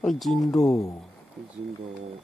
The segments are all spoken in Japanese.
はい、人狼。人狼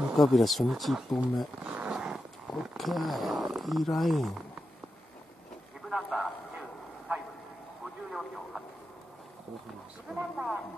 ムカビラ初日1本目。オッケー。いいライン。ビブナンバー10タイム54秒8ビブナンバー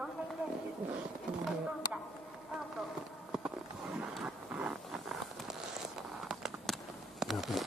12、1位、挑戦選手、先頭車、スタート。やべえ。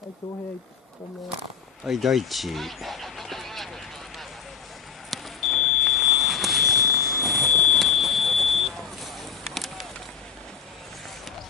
はい、恭平1本目。はい大地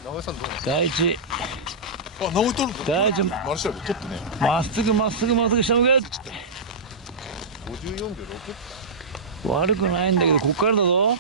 長井さんどう第一あ直井取る第一マルシャル取ってねまっすぐまっすぐまっすぐ下向け54秒6悪くないんだけどこっからだぞ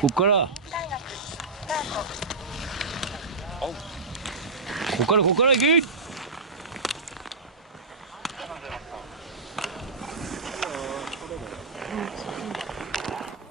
こっからこっからこっから行け。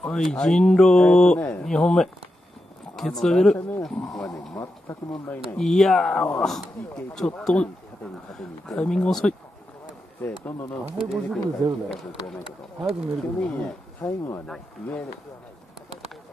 はい、人狼。2本目。ケツ上げる。い。いやー、ちょっとタイミング遅い。でどんどんどんどんあれ50分ゼロだよ。知らないけど早く寝るねタイムはね上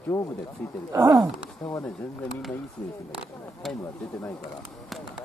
上部でついてるから下はね全然みんないい滑りするんだけどねタイムは出てないから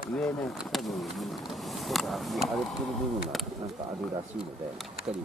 上ね多分ちょっと上げてる部分がなんかあるらしいのでしっかりね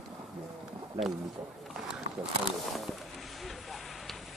ライン見てじゃあ対応し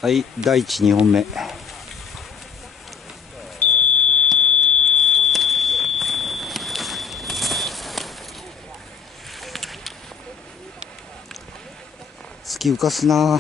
はい、第一2本目。好き浮かすな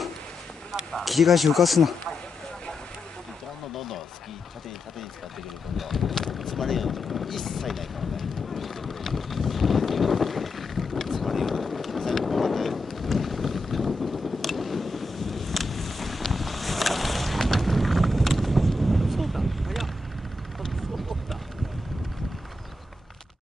切り返し浮かすな